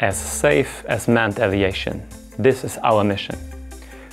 as safe as manned aviation. This is our mission.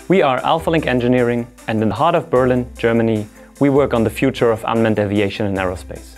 We are AlphaLink Engineering and in the heart of Berlin, Germany, we work on the future of unmanned aviation and aerospace.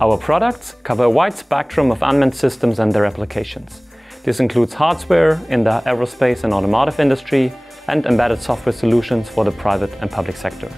Our products cover a wide spectrum of unmanned systems and their applications. This includes hardware in the aerospace and automotive industry and embedded software solutions for the private and public sector.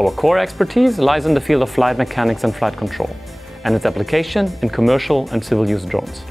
Our core expertise lies in the field of flight mechanics and flight control, and its application in commercial and civil use drones.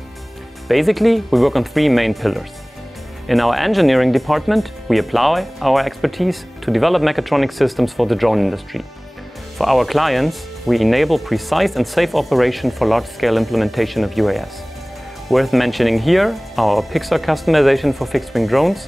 Basically, we work on three main pillars. In our engineering department, we apply our expertise to develop mechatronic systems for the drone industry. For our clients, we enable precise and safe operation for large-scale implementation of UAS. Worth mentioning here our Pixar customization for fixed-wing drones,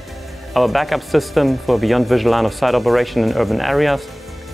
our backup system for beyond visual line of sight operation in urban areas,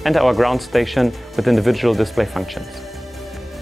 and our ground station with individual display functions.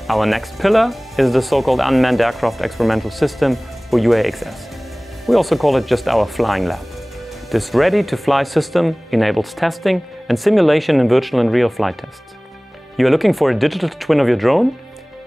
Our next pillar is the so-called Unmanned Aircraft Experimental System, or UAXS. We also call it just our Flying Lab. This ready-to-fly system enables testing and simulation in virtual and real flight tests. You are looking for a digital twin of your drone?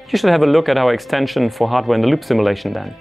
You should have a look at our extension for hardware-in-the-loop simulation then.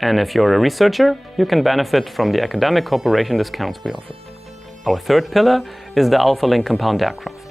And if you're a researcher, you can benefit from the academic cooperation discounts we offer. Our third pillar is the AlphaLink compound aircraft.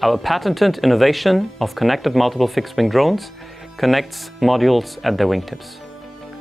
Our patented innovation of connected multiple fixed-wing drones connects modules at their wingtips.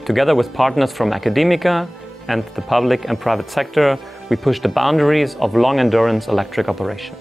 Together with partners from academia and the public and private sector, we push the boundaries of long-endurance electric operation.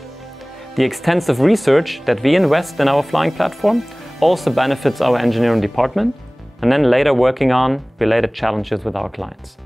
The extensive research that we invest in our flying platform also benefits our engineering department and then later working on related challenges with our clients.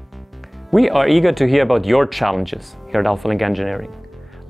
We are eager to hear about your challenges here at AlphaLink Engineering.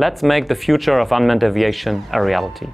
Let's make the future of unmanned aviation a reality.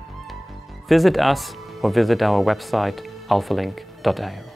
Visit us or visit our website alphalink.aero.